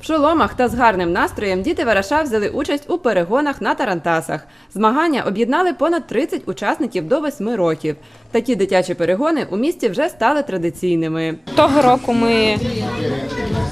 В шоломах та з гарним настроєм діти Вараша взяли участь у перегонах на тарантасах. Змагання об'єднали понад 30 учасників до 8 років. Такі дитячі перегони у місті вже стали традиційними. Того року ми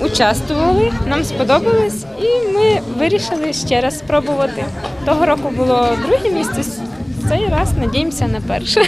участвували, нам сподобалось, і ми вирішили ще раз спробувати. Того року було друге місце, цей раз надіємося на перше.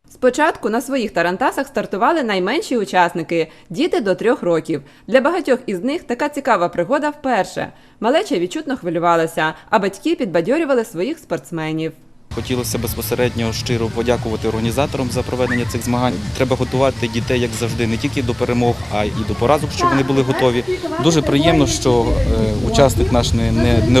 Спочатку на своїх тарантасах стартували найменші учасники діти до трьох років. Для багатьох із них така цікава пригода вперше. Малеча відчутно хвилювалася, а батьки підбадьорювали своїх спортсменів. Хотілося безпосередньо щиро подякувати організаторам за проведення цих змагань. Треба готувати дітей, як завжди, не тільки до перемог, а й до поразок, щоб вони були готові. Дуже приємно, що е, учасник наш не, не, не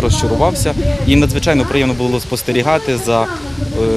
розчарувався, і надзвичайно приємно було спостерігати за е,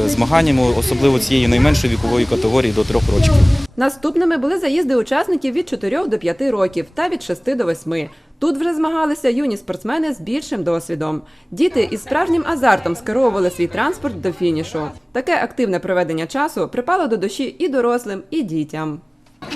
змаганнями, особливо цієї найменшої вікової категорії до трьох років. Наступними були заїзди учасників від 4 до 5 років та від 6 до 8. Тут вже змагалися юні спортсмени з більшим досвідом. Діти із справжнім азартом скеровували свій транспорт до фінішу. Таке активне проведення часу припало до душі і дорослим, і дітям.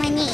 Мені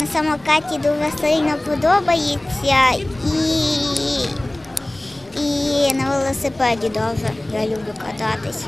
на самокаті дуже сильно подобається і, і на велосипеді дуже я люблю кататись.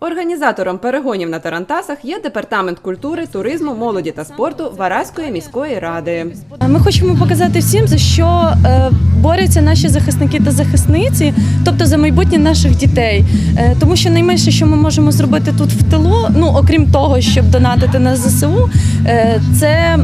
Організатором перегонів на тарантасах є департамент культури, туризму, молоді та спорту Вараської міської ради. Ми хочемо показати всім, за що е, борються наші захисники та захисниці, тобто за майбутнє наших дітей. Е, Тому що найменше, що ми можемо зробити тут в тилу, ну окрім того, щоб донатити на ЗСУ, е, це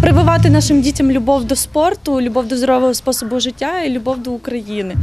прививати нашим дітям любов до спорту, любов до здорового способу життя і любов до України.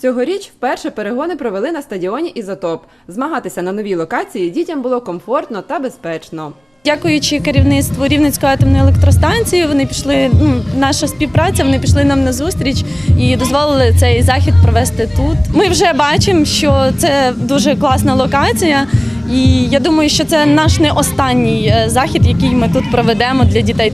Цьогоріч вперше перегони провели на стадіоні Ізотоп. Змагатися на новій локації дітям було комфортно та безпечно. Дякуючи керівництву Рівненської атомної електростанції, вони пішли. Ну, наша співпраця, вони пішли нам на зустріч і дозволили цей захід провести тут. Ми вже бачимо, що це дуже класна локація, і я думаю, що це наш не останній е, захід, який ми тут проведемо для дітей.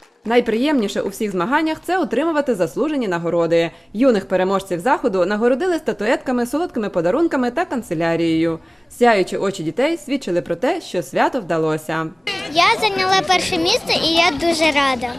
Найприємніше у всіх змаганнях це отримувати заслужені нагороди. Юних переможців заходу нагородили статуетками, солодкими подарунками та канцелярією. Сяючі очі дітей свідчили про те, що свято вдалося. Я зайняла перше місце і я дуже рада.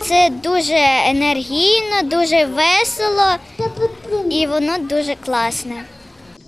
Це дуже енергійно, дуже весело і воно дуже класне.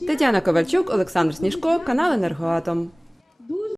Тетяна Ковальчук, Олександр Сніжко, канал Енергоатом.